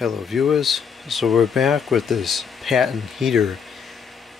Hello viewers, so we're back with this Patton heater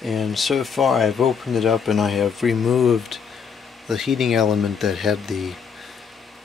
and so far I've opened it up and I have removed the heating element that had the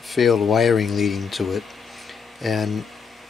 failed wiring leading to it. And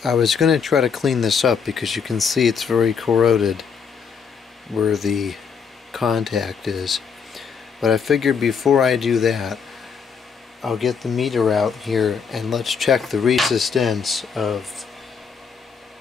I was going to try to clean this up because you can see it's very corroded where the contact is. But I figured before I do that I'll get the meter out here and let's check the resistance of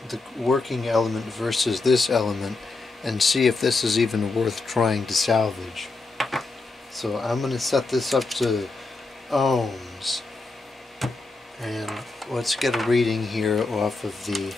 the working element versus this element and see if this is even worth trying to salvage. So I'm going to set this up to ohms and let's get a reading here off of the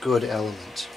good element.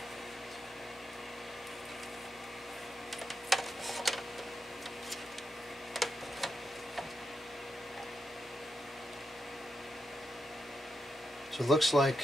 So it looks like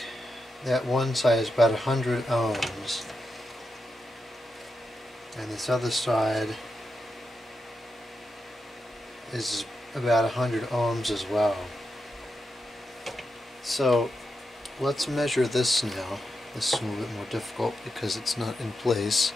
that one side is about 100 ohms and this other side is about 100 ohms as well. So let's measure this now. This is a little bit more difficult because it's not in place.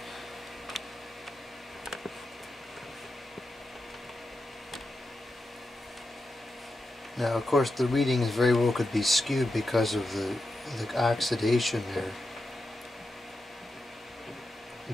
Now of course the reading very well could be skewed because of the the oxidation there.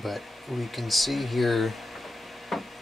But we can see here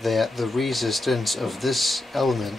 that the resistance of this element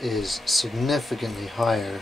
is significantly higher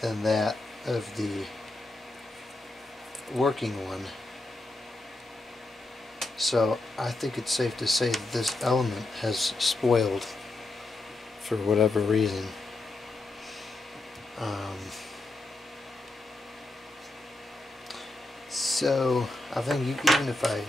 than that of the working one. So I think it's safe to say that this element has spoiled for whatever reason. Um, So I think you, even if I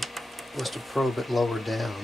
was to probe it lower down,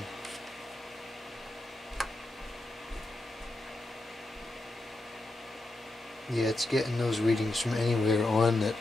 yeah, it's getting those readings from anywhere on it.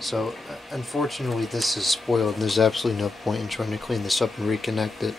So uh, unfortunately this is spoiled and there's absolutely no point in trying to clean this up and reconnect it.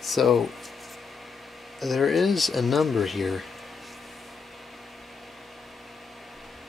So there is a number here.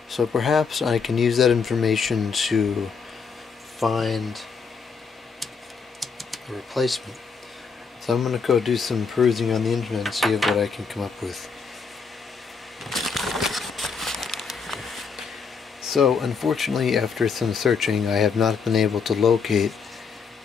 So perhaps I can use that information to find a replacement. So I'm going to go do some perusing on the internet and see what I can come up with. So unfortunately after some searching I have not been able to locate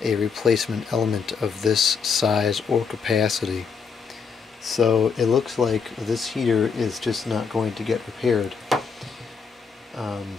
a replacement element of this size or capacity. So it looks like this heater is just not going to get repaired. Um,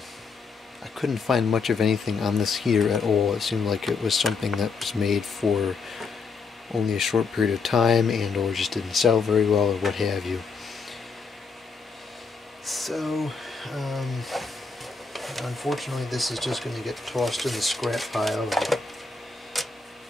I couldn't find much of anything on this heater at all. It seemed like it was something that was made for only a short period of time and or just didn't sell very well or what have you. So, um, unfortunately this is just going to get tossed in the scrap pile and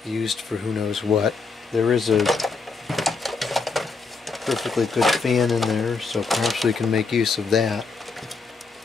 used for who knows what. There is a perfectly good fan in there, so perhaps we can make use of that.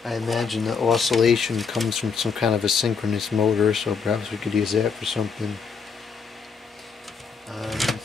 I imagine the oscillation comes from some kind of a synchronous motor, so perhaps we could use that for something. Um,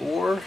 or,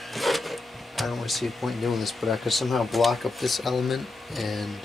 I don't really see a point in doing this, but I could somehow block up this element and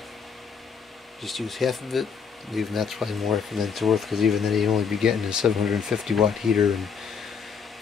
just use half of it. Even that's probably more than it's worth, because even then you'd only be getting a 750 watt heater, and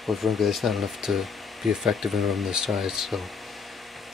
quite frankly, that's not enough to be effective in room this size, so,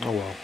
oh well.